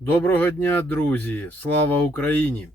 Доброго дня, друзі! Слава Україні!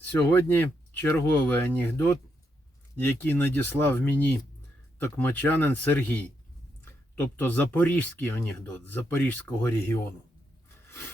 Сьогодні черговий анекдот, який надіслав мені токмачанин Сергій. Тобто запорізький анекдот з Запорізького регіону.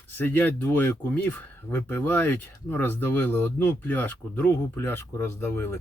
Сидять двоє кумів, випивають, ну, роздавили одну пляшку, другу пляшку роздавили.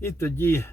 І тоді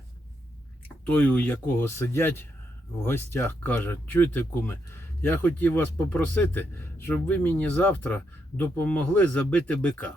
той, у якого сидять в гостях, каже: чуєте, куми, я хотів вас попросити, щоб ви мені завтра допомогли забити бика,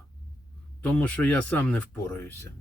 тому що я сам не впораюся.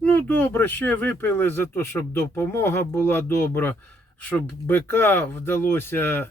Ну, добре, ще випили за те, щоб допомога була добра, щоб бика вдалося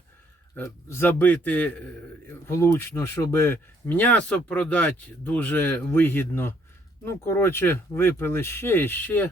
е, забити е, влучно, щоб м'ясо продати дуже вигідно. Ну, коротше, випили ще і ще.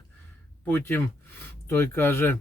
Потім той каже: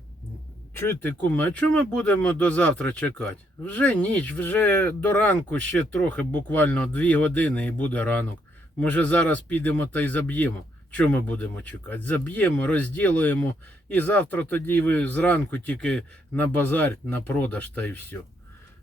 Чуєте, куме, а чому ми будемо до завтра чекати? Вже ніч, вже до ранку ще трохи, буквально дві години і буде ранок. Може зараз підемо та й заб'ємо. Чому ми будемо чекати? Заб'ємо, розділуємо, і завтра тоді ви зранку тільки на базар, на продаж та й все.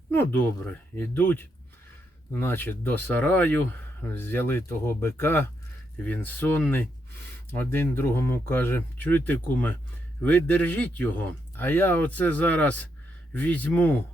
Ну, добре, йдуть, значить, до сараю, взяли того бика, він сонний. Один другому каже: чуєте, куме, ви держіть його, а я оце зараз візьму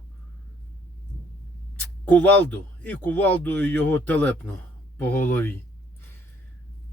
кувалду і кувалдою його телепну по голові.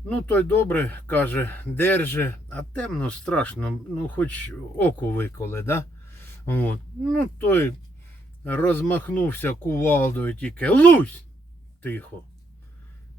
Ну, той добре каже, держи, а темно страшно, ну хоч око виколи, да? От. Ну, той розмахнувся кувалдою тільки Лусь! Тихо.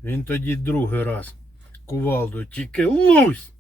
Він тоді другий раз кувалдою тільки Лусь!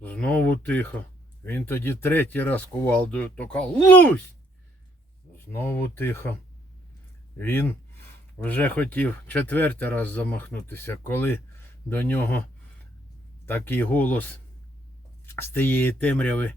Знову тихо. Він тоді третій раз кувалдою тока Лусь! Знову тихо. Він вже хотів четвертий раз замахнутися, коли до нього такий голос з тієї темряви.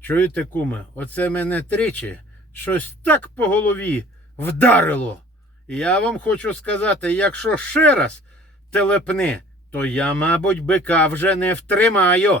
Чуєте, куме, оце мене тричі щось так по голові вдарило. Я вам хочу сказати, якщо ще раз телепне, то я, мабуть, бика вже не втримаю.